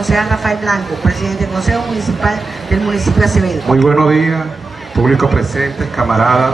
concejal Rafael Blanco, presidente del Consejo Municipal del municipio de Acevedo. Muy buenos días, público presente, camaradas.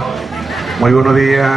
Muy buenos días,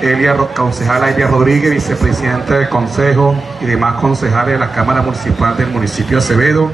Elia, concejala Elia Rodríguez, vicepresidenta del Consejo y demás concejales de la Cámara Municipal del municipio de Acevedo.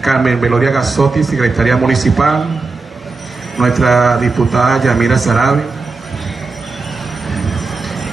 Carmen Veloria Gazotti, secretaria municipal. Nuestra diputada Yamira Sarabi.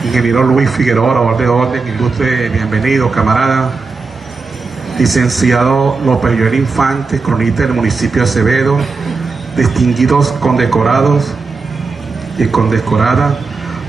Ingeniero Luis Figueroa, orador de orden, ilustre, bienvenido, camarada. Licenciado López Joel Infante, cronista del municipio de Acevedo. Distinguidos condecorados y condecorada.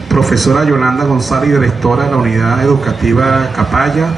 Profesora Yolanda González, directora de la Unidad Educativa Capaya.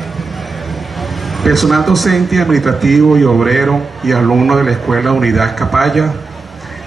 Personal docente, administrativo y obrero y alumno de la Escuela Unidad Capaya.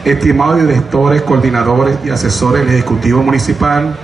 Estimados directores, coordinadores y asesores del Ejecutivo Municipal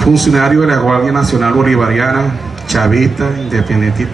funcionario de la Guardia Nacional Bolivariana, chavista, independentista,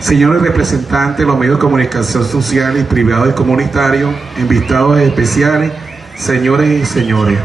señores representantes de los medios de comunicación social y privado y comunitario, invitados especiales, señores y señores.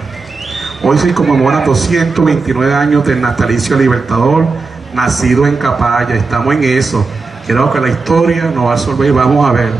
Hoy se conmemora 229 años del natalicio Libertador, nacido en Capaya. Estamos en eso. Creo que la historia nos va a y vamos a ver.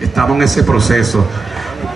Estamos en ese proceso.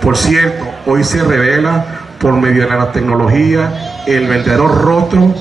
Por cierto, hoy se revela por medio de la tecnología el verdadero rostro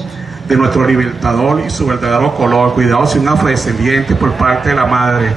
de nuestro libertador y su verdadero color. Cuidado si un afrodescendiente por parte de la madre.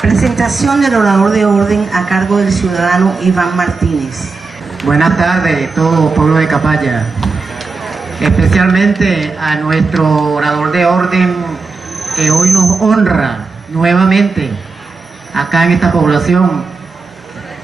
Presentación del orador de orden a cargo del ciudadano Iván Martínez. Buenas tardes, todo pueblo de Capaya. Especialmente a nuestro orador de orden que hoy nos honra nuevamente acá en esta población.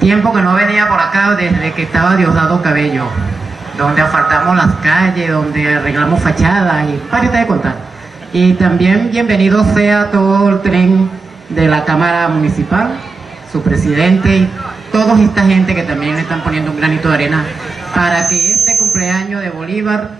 Tiempo que no venía por acá desde que estaba Diosdado Cabello donde asfaltamos las calles, donde arreglamos fachadas y varios de contar. Y también bienvenido sea todo el tren de la Cámara Municipal, su presidente y toda esta gente que también están poniendo un granito de arena para que este cumpleaños de Bolívar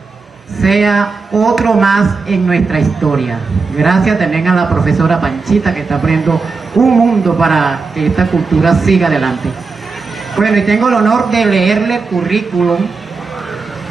sea otro más en nuestra historia. Gracias también a la profesora Panchita que está poniendo un mundo para que esta cultura siga adelante. Bueno, y tengo el honor de leerle currículum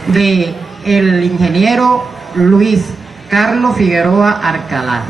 de el ingeniero Luis Carlos Figueroa Arcalá.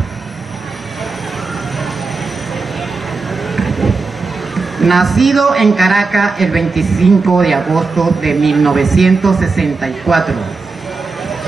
Nacido en Caracas el 25 de agosto de 1964.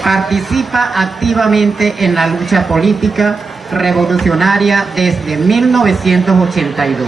Participa activamente en la lucha política revolucionaria desde 1982,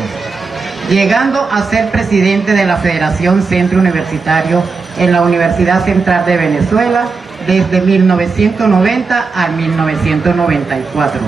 llegando a ser presidente de la Federación Centro Universitario en la Universidad Central de Venezuela desde 1990 a 1994.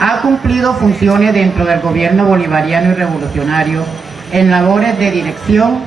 Ha cumplido funciones dentro del gobierno bolivariano y revolucionario en labores de dirección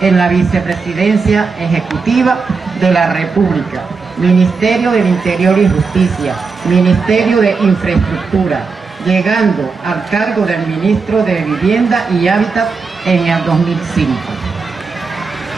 en la vicepresidencia ejecutiva de la República, Ministerio del Interior y Justicia, Ministerio de Infraestructura, llegando al cargo del ministro de Vivienda y Hábitat en el 2005.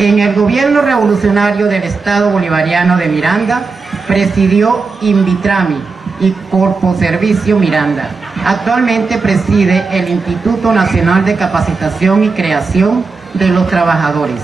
En el gobierno revolucionario del Estado Bolivariano de Miranda, presidió Invitrami y Corpo Servicio Miranda. Actualmente preside el Instituto Nacional de Capacitación y Creación de los Trabajadores,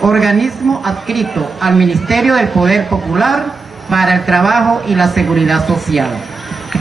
organismo adscrito al Ministerio del Poder Popular para el Trabajo y la Seguridad Social.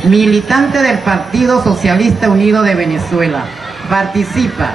Militante del Partido Socialista Unido de Venezuela, participa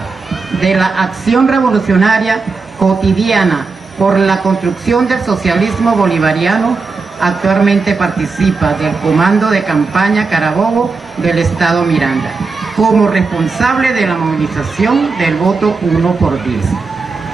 de la acción revolucionaria cotidiana por la construcción del socialismo bolivariano, actualmente participa del Comando de Campaña Carabobo del Estado Miranda, como responsable de la movilización del voto 1 por 10.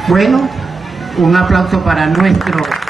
Bueno, un aplauso para nuestro orador.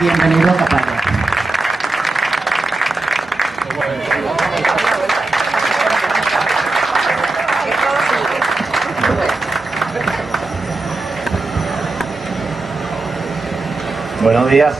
Bienvenido a Buenos días.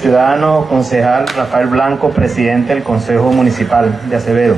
Ciudadano concejal Rafael Blanco, presidente del Consejo Municipal de Acevedo.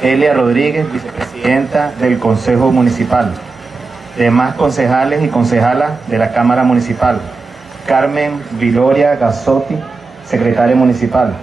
Elia Rodríguez, vicepresidenta del Consejo Municipal. Demás concejales y concejalas de la Cámara Municipal. Carmen Viloria Gazotti, secretaria municipal.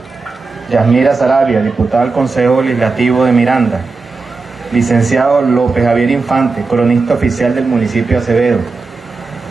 Yasmira Sarabia, diputada del Consejo Legislativo de Miranda. Licenciado López Javier Infante, cronista oficial del municipio de Acevedo.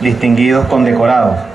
Distinguidos condecorados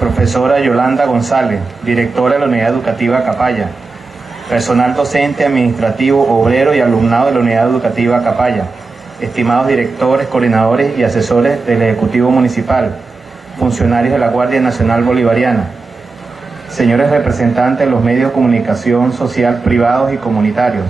profesora Yolanda González, directora de la Unidad Educativa Capaya, personal docente, administrativo, obrero y alumnado de la Unidad Educativa Capaya, estimados directores, coordinadores y asesores del Ejecutivo Municipal, funcionarios de la Guardia Nacional Bolivariana, señores representantes de los medios de comunicación social privados y comunitarios,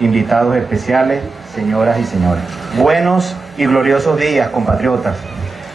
invitados especiales, señoras y señores. Buenos y gloriosos días, compatriotas,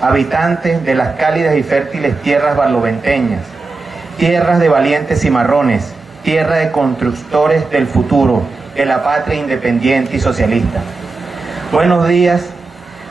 habitantes de las cálidas y fértiles tierras barloventeñas, tierras de valientes cimarrones, tierra de constructores del futuro, de la patria independiente y socialista. Buenos días,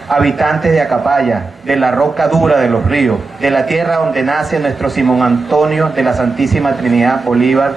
habitantes de Acapaya, de la roca dura de los ríos, de la tierra donde nace nuestro Simón Antonio de la Santísima Trinidad Bolívar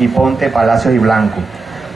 y Ponte Palacios y Blanco.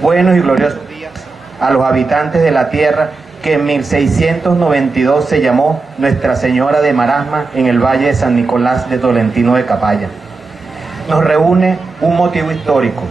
Buenos y gloriosos días a los habitantes de la tierra que en 1692 se llamó Nuestra Señora de Marasma en el Valle de San Nicolás de Tolentino de Capaya. Nos reúne un motivo histórico,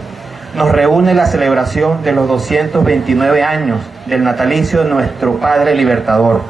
nos reúne la celebración de los 229 años del natalicio de nuestro Padre Libertador.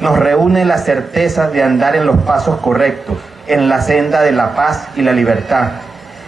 Nos reúne la certeza de andar en los pasos correctos, en la senda de la paz y la libertad,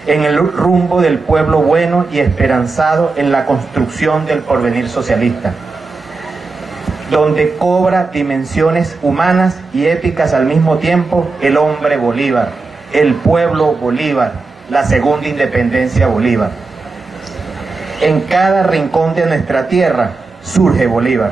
en el rumbo del pueblo bueno y esperanzado en la construcción del porvenir socialista, donde cobra dimensiones humanas y épicas al mismo tiempo el hombre Bolívar, el pueblo Bolívar, la segunda independencia Bolívar. En cada rincón de nuestra tierra surge Bolívar.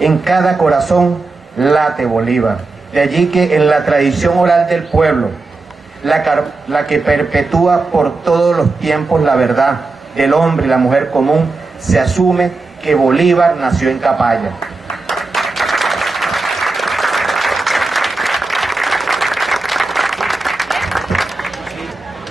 En cada corazón late Bolívar. De allí que en la tradición oral del pueblo, la, que perpetúa por todos los tiempos la verdad del hombre y la mujer común, se asume que Bolívar nació en Capaya.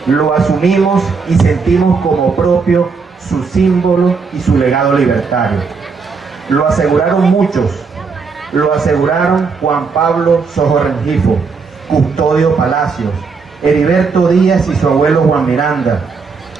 Lo asumimos y sentimos como propio su símbolo y su legado libertario. Lo aseguraron muchos, lo aseguraron Juan Pablo Sojo Rengifo, Custodio Palacios, Heriberto Díaz y su abuelo Juan Miranda,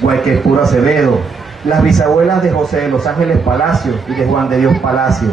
Guayquepuro Acevedo, las bisabuelas de José de los Ángeles Palacios y de Juan de Dios Palacio,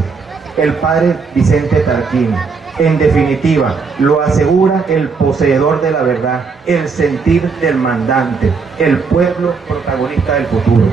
el padre Vicente Tarquín. En definitiva, lo asegura el poseedor de la verdad, el sentir del mandante, el pueblo protagonista del futuro.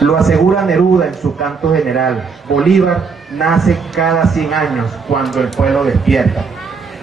Lo asegura Neruda en su canto general. Bolívar nace cada 100 años cuando el pueblo despierta.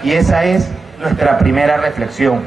Y esa es nuestra primera reflexión.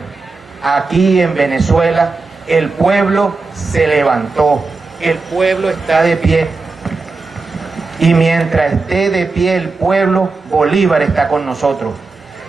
Aquí en Venezuela el pueblo se levantó, el pueblo está de pie. Y mientras esté de pie el pueblo, Bolívar está con nosotros.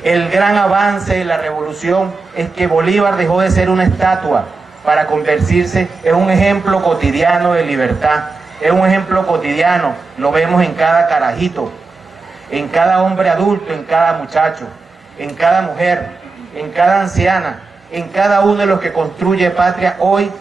El gran avance de la revolución es que Bolívar dejó de ser una estatua para convertirse en un ejemplo cotidiano de libertad. Es un ejemplo cotidiano, lo vemos en cada carajito, en cada hombre adulto, en cada muchacho, en cada mujer, en cada anciana, en cada uno de los que construye patria. Hoy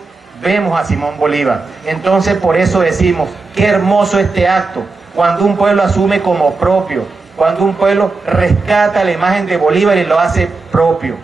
vemos a Simón Bolívar. Entonces por eso decimos, qué hermoso este acto, cuando un pueblo asume como propio, cuando un pueblo rescata la imagen de Bolívar y lo hace propio.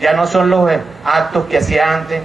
Ya no son los actos que hacía antes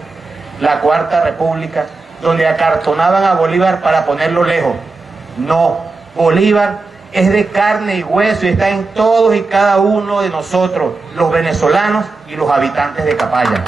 la Cuarta República, donde acartonaban a Bolívar para ponerlo lejos. No, Bolívar es de carne y hueso y está en todos y cada uno de nosotros, los venezolanos y los habitantes de Capaya.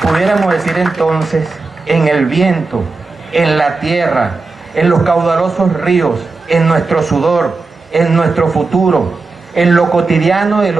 Pudiéramos decir entonces, en el viento, en la tierra, en los caudalosos ríos, en nuestro sudor, en nuestro futuro, en lo cotidiano del,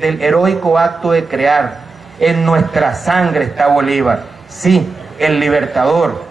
del heroico acto de crear, en nuestra sangre está Bolívar. Sí, el libertador,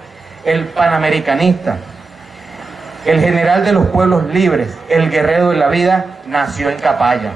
el panamericanista, el general de los pueblos libres, el guerrero de la vida, nació en Capaya.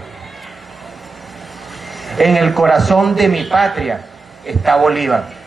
En el corazón de mi patria está Bolívar.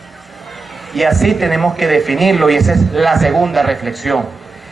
Y así tenemos que definirlo y esa es la segunda reflexión.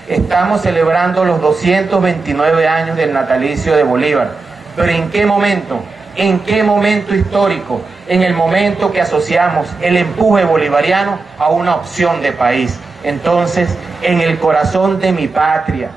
Estamos celebrando los 229 años del natalicio de Bolívar. Pero ¿en qué momento? ¿En qué momento histórico? En el momento que asociamos el empuje bolivariano a una opción de país. Entonces, en el corazón de mi patria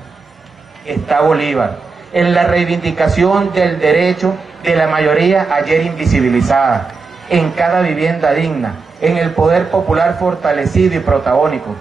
está Bolívar, en la reivindicación del derecho de la mayoría ayer invisibilizada, en cada vivienda digna, en el poder popular fortalecido y protagónico,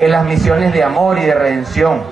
en las misiones de amor y de redención,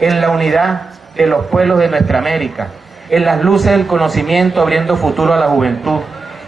en la unidad de los pueblos de nuestra América, en las luces del conocimiento abriendo futuro a la juventud,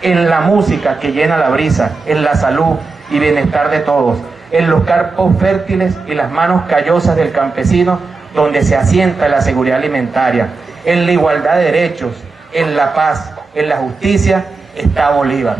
en la música que llena la brisa, en la salud y bienestar de todos, en los carpos fértiles y las manos callosas del campesino donde se asienta la seguridad alimentaria, en la igualdad de derechos, en la paz, en la justicia, está Bolívar.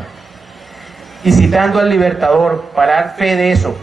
Y citando al libertador, para dar fe de eso,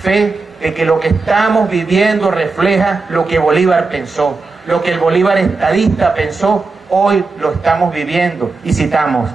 fe de que lo que estamos viviendo refleja lo que Bolívar pensó, lo que el Bolívar estadista pensó, hoy lo estamos viviendo. Y citamos,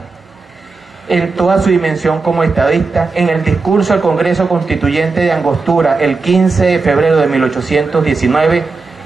en toda su dimensión como estadista, en el discurso al Congreso Constituyente de Angostura el 15 de febrero de 1819,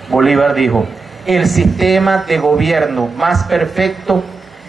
Bolívar dijo, el sistema de gobierno más perfecto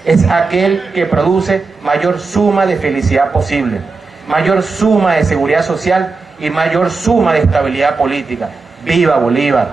es aquel que produce mayor suma de felicidad posible, mayor suma de seguridad social y mayor suma de estabilidad política. ¡Viva Bolívar!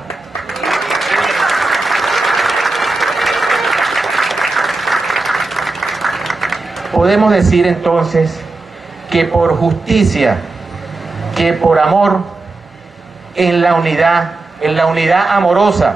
Podemos decir entonces que por justicia, que por amor, en la unidad, en la unidad amorosa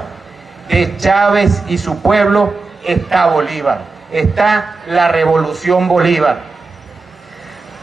de Chávez y su pueblo, está Bolívar, está la revolución Bolívar.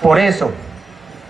Por eso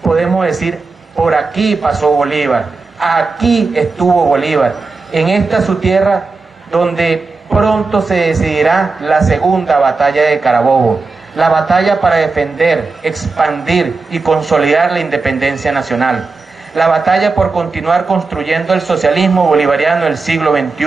podemos decir, por aquí pasó Bolívar, aquí estuvo Bolívar, en esta su tierra donde pronto se decidirá la segunda batalla de Carabobo la batalla para defender, expandir y consolidar la independencia nacional, la batalla por continuar construyendo el socialismo bolivariano del siglo XXI,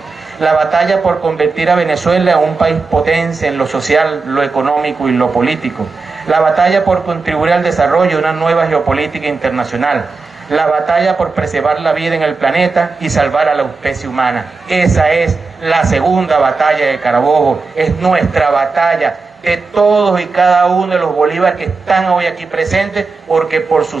la batalla por convertir a Venezuela en un país potencia en lo social, lo económico y lo político, la batalla por contribuir al desarrollo de una nueva geopolítica internacional, la batalla por preservar la vida en el planeta y salvar a la especie humana. Esa es la segunda batalla de Carabobo, es nuestra batalla de todos y cada uno de los Bolívar que están hoy aquí presentes, porque por su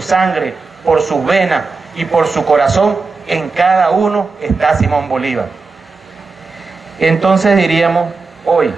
sangre, por sus venas y por su corazón, en cada uno está Simón Bolívar. Entonces diríamos hoy,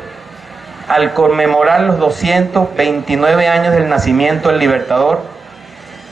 al conmemorar los 229 años del nacimiento del Libertador,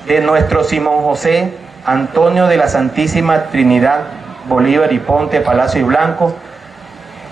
de nuestro Simón José Antonio de la Santísima Trinidad, Bolívar y Ponte, Palacio y Blanco,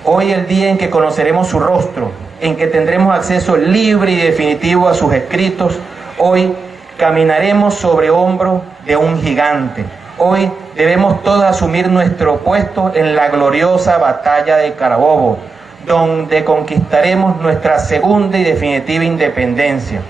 hoy el día en que conoceremos su rostro, en que tendremos acceso libre y definitivo a sus escritos, hoy caminaremos sobre hombros de un gigante. Hoy debemos todos asumir nuestro puesto en la gloriosa batalla de Carabobo, donde conquistaremos nuestra segunda y definitiva independencia.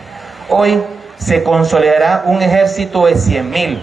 Hoy se consolidará un ejército de cien mil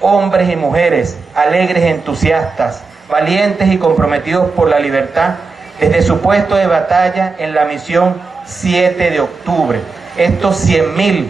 hombres y mujeres alegres, entusiastas, valientes y comprometidos por la libertad desde su puesto de batalla en la misión 7 de octubre. Estos 100.000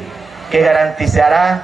que garantizará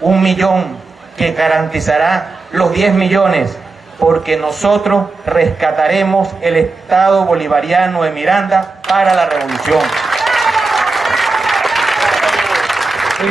un millón, que garantizará los 10 millones, porque nosotros rescataremos el Estado bolivariano de Miranda para la revolución.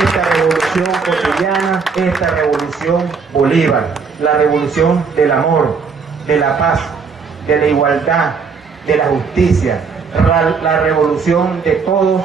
Esta revolución cotidiana, esta revolución Bolívar, la revolución del amor, de la paz, de la igualdad, de la justicia, la, revolución de todos,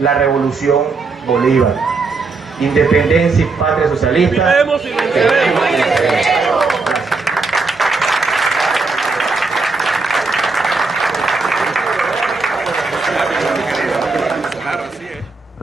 la revolución Bolívar. Independencia y patria socialista.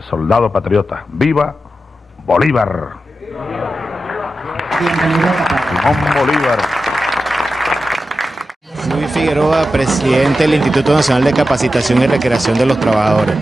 Soldado patriota, viva Bolívar. Simón Bolívar. Luis Figueroa, presidente del Instituto Nacional de Capacitación y Recreación de los Trabajadores.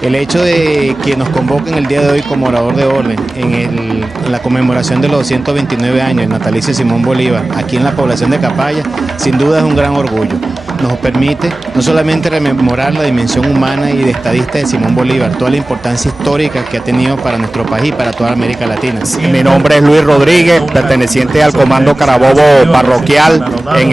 El hecho de que nos convoquen el día de hoy como orador de orden en, la conmemoración de los 229 años del natalicio Simón Bolívar aquí en la población de Capaya, sin duda es un gran orgullo nos permite no solamente rememorar la dimensión humana y de estadista de Simón Bolívar, toda la importancia histórica que ha tenido para nuestro país y para toda América Latina. Mi nombre es Luis Rodríguez, perteneciente al Comando Carabobo Parroquial en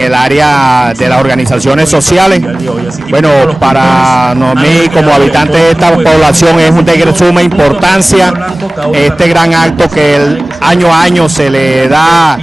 el área de las organizaciones sociales. Bueno, para mí como habitante de esta población es de suma importancia este gran acto que el año a año se le da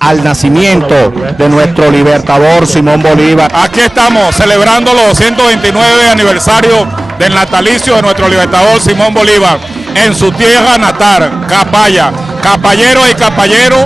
al nacimiento de nuestro libertador Simón Bolívar. Aquí estamos celebrando los 129 aniversario del natalicio de nuestro libertador Simón Bolívar en su tierra natal, Capaya. Capallero y capallero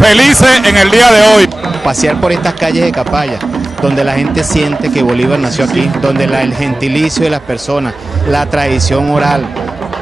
felices en el día de hoy. Pasear por estas calles de Capaya, donde la gente siente que Bolívar nació aquí, donde la- el gentilicio de las personas, la tradición oral,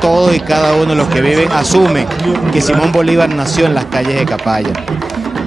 todos y cada uno de los que viven asumen que Simón Bolívar nació en las calles de Capaya.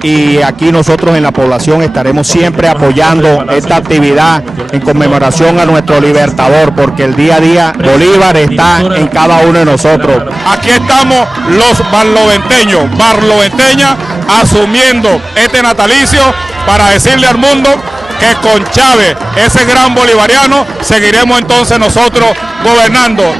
Y aquí nosotros en la población estaremos siempre apoyando esta actividad en conmemoración a nuestro libertador, porque el día a día Bolívar está en cada uno de nosotros. Aquí estamos los barloventeños, barloventeñas, asumiendo este natalicio para decirle al mundo que con Chávez, ese gran bolivariano, seguiremos entonces nosotros gobernando,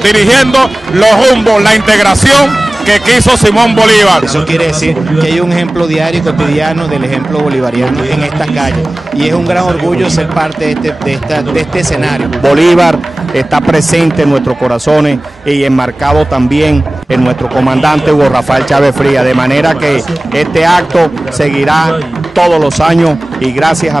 dirigiendo los rumbos, la integración que quiso Simón Bolívar. Eso quiere decir que hay un ejemplo diario y cotidiano del ejemplo bolivariano en estas calles. Y es un gran orgullo ser parte de este, de esta- de este escenario. Bolívar está presente en nuestros corazones y enmarcado también en nuestro comandante Hugo Rafael Chávez Fría, de manera que este acto seguirá todos los años y gracias a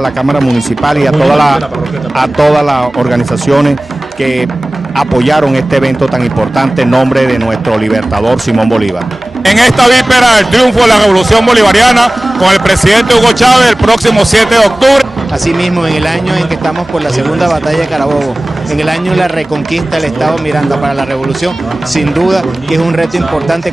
la Cámara Municipal y a, toda la- a todas las organizaciones que apoyaron este evento tan importante en nombre de nuestro libertador Simón Bolívar. En esta víspera del triunfo de la revolución bolivariana con el presidente Hugo Chávez el próximo 7 de octubre. Asimismo, en el año en que estamos por la segunda batalla de Carabobo, en el año de la reconquista del Estado Miranda para la revolución, sin duda que es un reto importante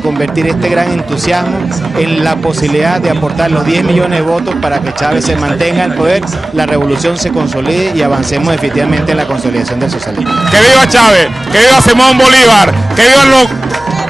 convertir este gran entusiasmo en la posibilidad de aportar los 10 millones de votos para que Chávez se mantenga al poder, la revolución se consolide y avancemos efectivamente en la consolidación del socialismo. Que viva Chávez, que viva Simón Bolívar, que vivan los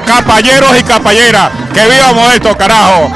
caballeros y caballeras, que viva Modesto, carajo.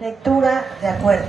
Lectura de acuerdo.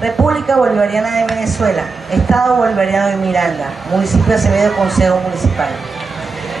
República Bolivariana de Venezuela, Estado Bolivariano de Miranda, Municipio Acevedo, Consejo Municipal.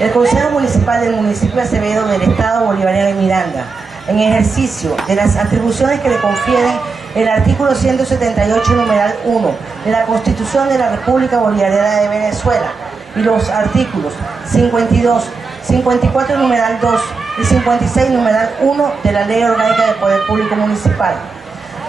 El Consejo Municipal del Municipio Acevedo del Estado Bolivariano de Miranda, en ejercicio de las atribuciones que le confieren el artículo 178, numeral 1 de la Constitución de la República Bolivariana de Venezuela y los artículos 52, 54, numeral 2 y 56, numeral 1 de la Ley Orgánica del Poder Público Municipal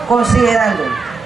considerando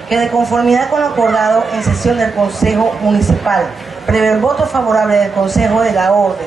que de conformidad con lo acordado en sesión del Consejo Municipal, prevé el voto favorable del Consejo de la Orden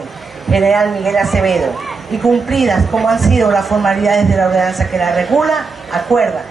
General Miguel Acevedo y cumplidas como han sido las formalidades de la ordenanza que la regula, acuerda.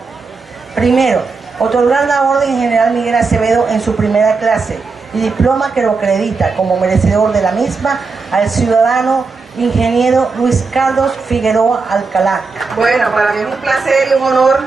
Primero, otorgar la Orden General Miguel Acevedo en su primera clase y diploma que lo acredita como merecedor de la misma al ciudadano ingeniero Luis Carlos Figueroa Alcalá. Bueno, para mí es un placer y un honor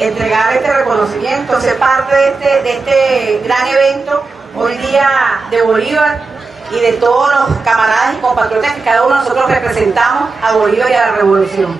entregar este reconocimiento, ser parte de este, de este gran evento, hoy día de Bolívar y de todos los camaradas y compatriotas que cada uno de nosotros representamos a Bolívar y a la revolución.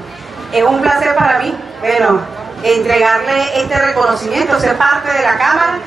Es un placer para mí, bueno, entregarle este reconocimiento, ser parte de la Cámara,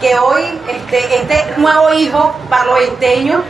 que hoy este, este nuevo hijo barloventeño,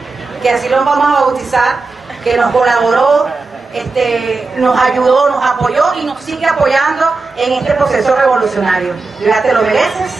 que así lo vamos a bautizar, que nos colaboró, este, nos ayudó, nos apoyó y nos sigue apoyando en este proceso revolucionario. Ya te lo mereces.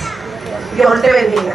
Dios te bendiga.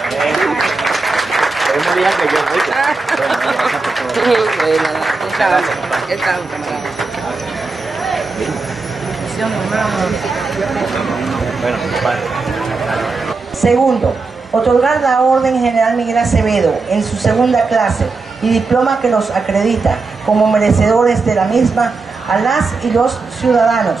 Segundo, otorgar la Orden General Miguel Acevedo en su segunda clase y diploma que los acredita como merecedores de la misma a las y los ciudadanos.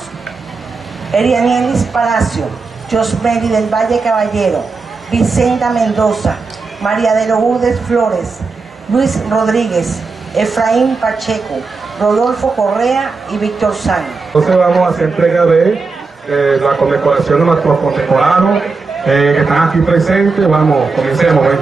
Erianielis Palacio, Josmeri del Valle Caballero, Vicenta Mendoza, María de Lourdes Flores, Luis Rodríguez, Efraín Pacheco, Rodolfo Correa y Víctor San. Entonces vamos a hacer entrega de eh, la condecoración de nuestros condecorados eh, que están aquí presentes. Vamos, comencemos. ¿eh?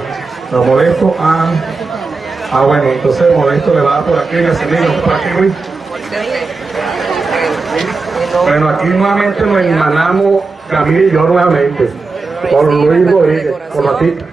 Los a... Ah, bueno, entonces Modesto le va por aquí, se por aquí, Luis. Bueno, aquí nuevamente nos emanamos, Camila y yo nuevamente, con Luis Rodríguez, con la tita.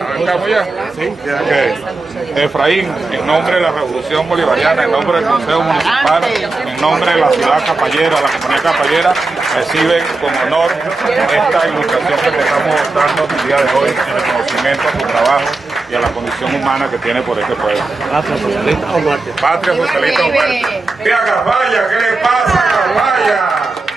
Arrancamos ya. Sí, Ok. Efraín, en nombre de la Revolución Bolivariana, en nombre del Consejo Municipal, en nombre de la ciudad Capallera, la compañía Capallera, reciben con honor esta ilustración que te estamos dando el día de hoy en reconocimiento a su trabajo y a la condición humana que tiene por este pueblo. Patria Socialista o Muerte. Patria Socialista o Muerte. ¿Qué le pasa, Carvalla?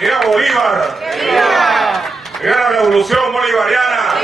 ¡Viva Bolívar! ¡Viva la Revolución Bolivariana!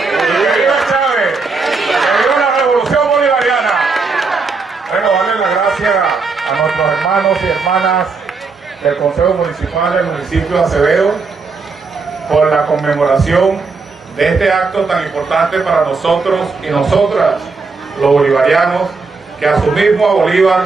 ¡Viva Chávez! ¡Que viva la Revolución Bolivariana! Bueno, darle las gracias a nuestros hermanos y hermanas del Consejo Municipal del municipio Acevedo por la conmemoración de este acto tan importante para nosotros y nosotras, los bolivarianos, que asumimos a Bolívar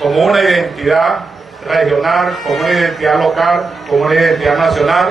como una identidad regional, como una identidad local, como una identidad nacional,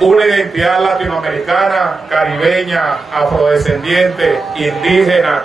una identidad latinoamericana, caribeña, afrodescendiente, indígena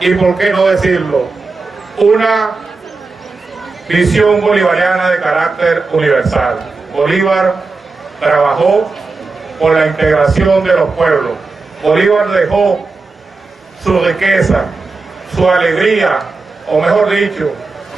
y, por qué no decirlo, una visión bolivariana de carácter universal. Bolívar trabajó por la integración de los pueblos. Bolívar dejó su riqueza, su alegría, o mejor dicho,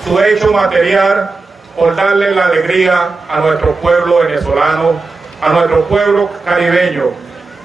su hecho material por darle la alegría a nuestro pueblo venezolano, a nuestro pueblo caribeño.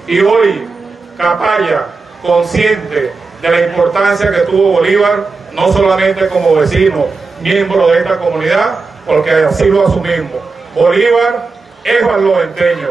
Y hoy, Capaya, consciente de la importancia que tuvo Bolívar, no solamente como vecino, miembro de esta comunidad, porque así lo asumimos. Bolívar es barloventeño.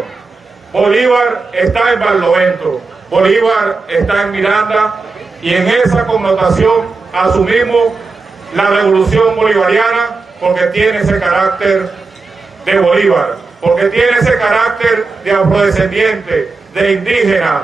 Bolívar está en Barlovento. Bolívar está en Miranda y en esa connotación asumimos la revolución bolivariana porque tiene ese carácter de Bolívar, porque tiene ese carácter de afrodescendiente, de indígena,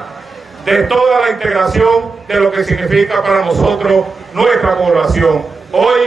de toda la integración de lo que significa para nosotros nuestra población. Hoy,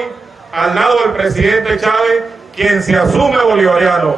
al lado del presidente Chávez, quien se asume bolivariano,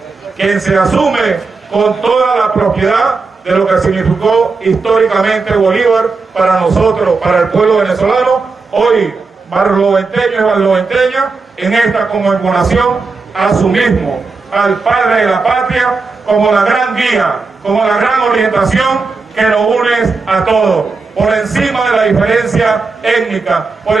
quien se asume con toda la propiedad de lo que significó históricamente Bolívar para nosotros, para el pueblo venezolano, hoy barloventeño y barloventeña, en esta conmemoración asumimos al padre de la patria como la gran guía, como la gran orientación que nos une a todos, por encima de la diferencia étnica, por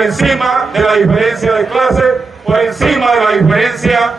encima de la diferencia de clase, por encima de la diferencia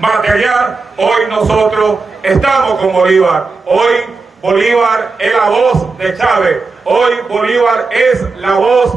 material, hoy nosotros estamos con Bolívar. Hoy Bolívar es la voz de Chávez. Hoy Bolívar es la voz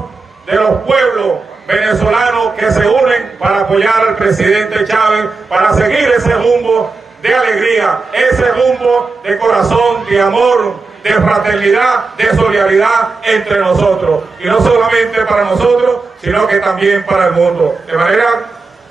de los pueblos venezolanos que se unen para apoyar al presidente Chávez, para seguir ese rumbo de alegría, ese rumbo de corazón, de amor, de fraternidad, de solidaridad entre nosotros. Y no solamente para nosotros, sino que también para el mundo. De manera,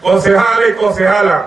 concejales y concejala,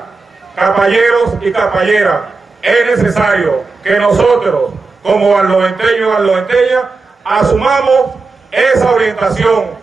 caballeros y caballeras, es necesario que nosotros, como barloventeños y barloventeñas, asumamos esa orientación,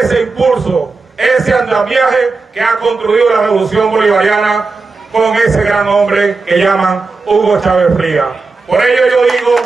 ese impulso, ese andamiaje que ha construido la revolución bolivariana con ese gran hombre que llaman Hugo Chávez Fría. Por ello yo digo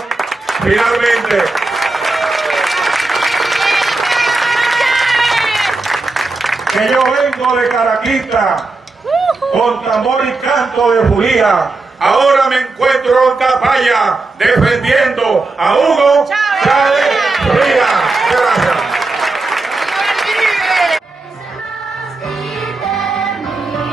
Finalmente, que yo vengo de Caraquita con tambor y canto de furia. Ahora me encuentro en Capaya defendiendo a Hugo Chávez Fría. Gracias.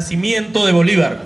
Nacimiento de Bolívar.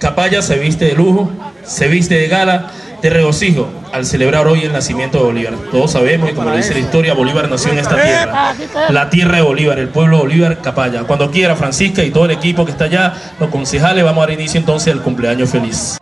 Capaya se viste de lujo, se viste de gala, de regocijo al celebrar hoy el nacimiento de Bolívar. Todos sabemos y como lo dice la historia, Bolívar nació en esta tierra, la tierra de Bolívar, el pueblo de Bolívar, Capaya. Cuando quiera, Francisca y todo el equipo que está allá, los concejales, vamos a dar inicio entonces al cumpleaños feliz.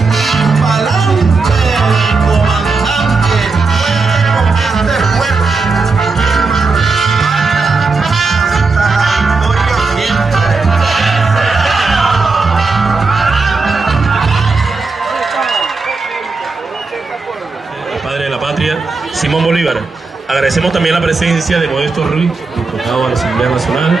Agradecemos también la presencia de Modesto Ruiz, diputado de la Asamblea Nacional.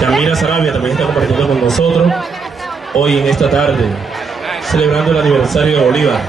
Yamira Sarabia también está compartiendo con nosotros hoy en esta tarde, celebrando el aniversario de Bolívar.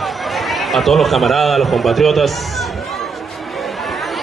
A todos los camaradas, los compatriotas.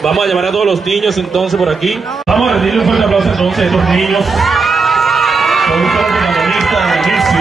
Vamos a llamar a todos los niños entonces por aquí. Vamos a rendirle un fuerte aplauso entonces a estos niños. Protagonistas del inicio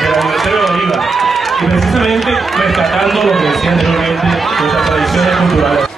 del aniversario de Bolívar. Y precisamente rescatando lo que decía anteriormente, nuestras tradiciones culturales.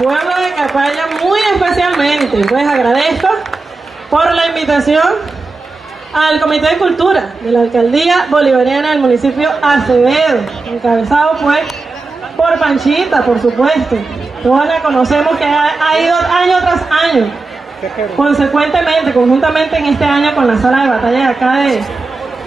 pueblo de Capaya muy especialmente. Pues agradezco por la invitación al Comité de Cultura de la Alcaldía Bolivariana del municipio Acevedo, encabezado pues por Panchita, por supuesto. Todos la conocemos que ha, ido año tras año. Consecuentemente, conjuntamente en este año con la sala de batalla de acá de,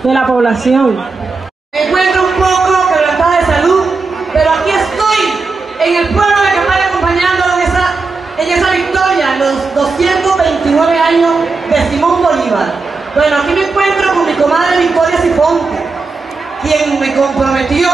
de la población. Me encuentro un poco de salud, pero aquí estoy, en el pueblo de los 229 años de Simón Bolívar. Bueno, aquí me encuentro con mi comadre Victoria Sifonte, quien me comprometió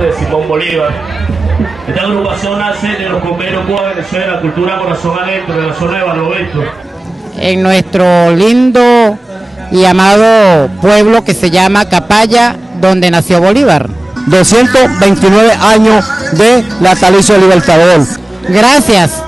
de Simón Bolívar. Esta agrupación nace de los convenios Cuba Venezuela, Cultura Corazón Adentro, de la zona de Barlovento. En nuestro lindo y amado pueblo que se llama Capaya, donde nació Bolívar. 229 años de natalicio libertador. Gracias.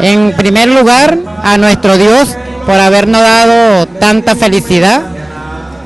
En primer lugar, a nuestro Dios por habernos dado tanta felicidad.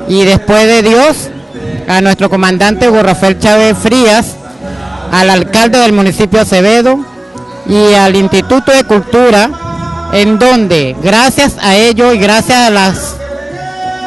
Y después de Dios, a nuestro comandante Hugo Rafael Chávez Frías, al alcalde del municipio Acevedo y al Instituto de Cultura, en donde gracias a ello y gracias a las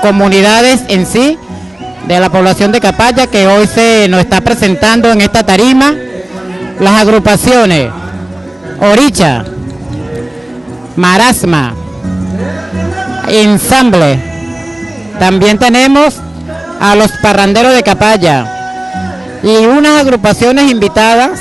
comunidades en sí de la población de Capaya que hoy se nos está presentando en esta tarima, las agrupaciones Oricha, Marasma, Ensamble. También tenemos a los parranderos de Capaya y unas agrupaciones invitadas,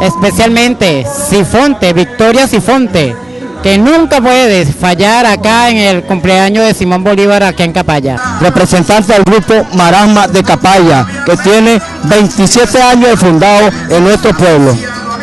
especialmente Sifonte, Victoria Sifonte, que nunca puede fallar acá en el cumpleaños de Simón Bolívar aquí en Capaya. Representante del grupo Marasma de Capaya, que tiene 27 años de fundado en nuestro pueblo.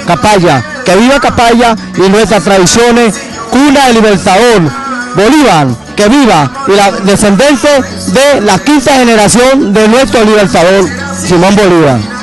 Capaya, que viva Capaya y nuestras tradiciones, cuna del libertador, Bolívar, que viva, y la descendencia de la quinta generación de nuestro libertador, Simón Bolívar.